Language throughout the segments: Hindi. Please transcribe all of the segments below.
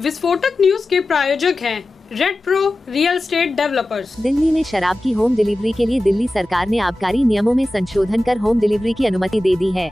विस्फोटक न्यूज़ के प्रायोजक हैं Red Pro real estate developers Delhi में शराब की होम डिलीवरी के लिए दिल्ली सरकार ने आबकारी नियमों में संशोधन कर होम डिलीवरी की अनुमति दे दी है।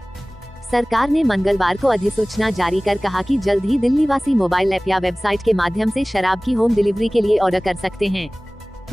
सरकार ने मंगलवार को अधिसूचना जारी कर कहा कि जल्द ही दिल्ली वासी मोबाइल ऐप या वेबसाइट के माध्यम से शराब की होम डिलीवरी के लिए ऑर्डर कर सकते हैं।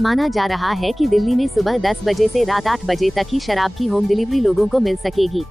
माना जा रहा है कि दिल्ली में सुबह 10 बजे से रात 8 बजे तक ही शराब की होम डिलीवरी लोगों को मिल सकेगी।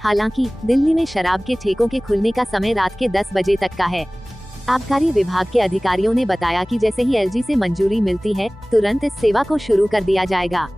हालाँकि, दिल्ली में शराब के ठेकों के खुलने का समय रात के 10 बजे तक का है। आबकारी विभाग के अधिकारियों ने बताया कि जैसे ही एलजी से मंजूरी मिलती है, तुरंत इस सेवा को शुरू कर दिया जाएगा।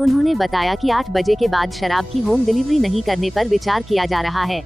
उन्होंने बताया कि 8 बजे के बाद शराब की होम डिलीवरी नहीं करने पर विचार किया जा रहा है।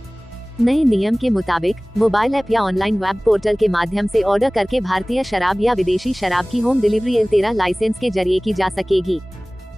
नए नियम के मुताबिक, मोबाइल ऐप या ऑनलाइन वेब पोर्टल के माध्यम से ऑर्डर करके भारतीय शराब या विदेशी शराब की होम डिलीवरी एल तेरह लाइसेंस के ज़रिए की जा सकेगी।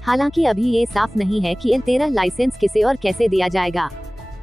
हालाँकि अभी ये साफ़ नहीं है कि एल तेरह लाइसेंस किसे और कैसे दिया जाएगा।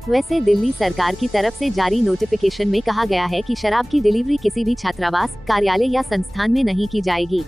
वैसे दिल्ली सरकार की तरफ़ से जारी नोटिफिकेशन में कहा गया है कि शराब की डिलीवरी किसी भी छात्रावास, कार्यालय या संस्थान में नहीं की जाएगी।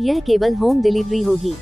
यह केवल होम डिलीवरी होगी।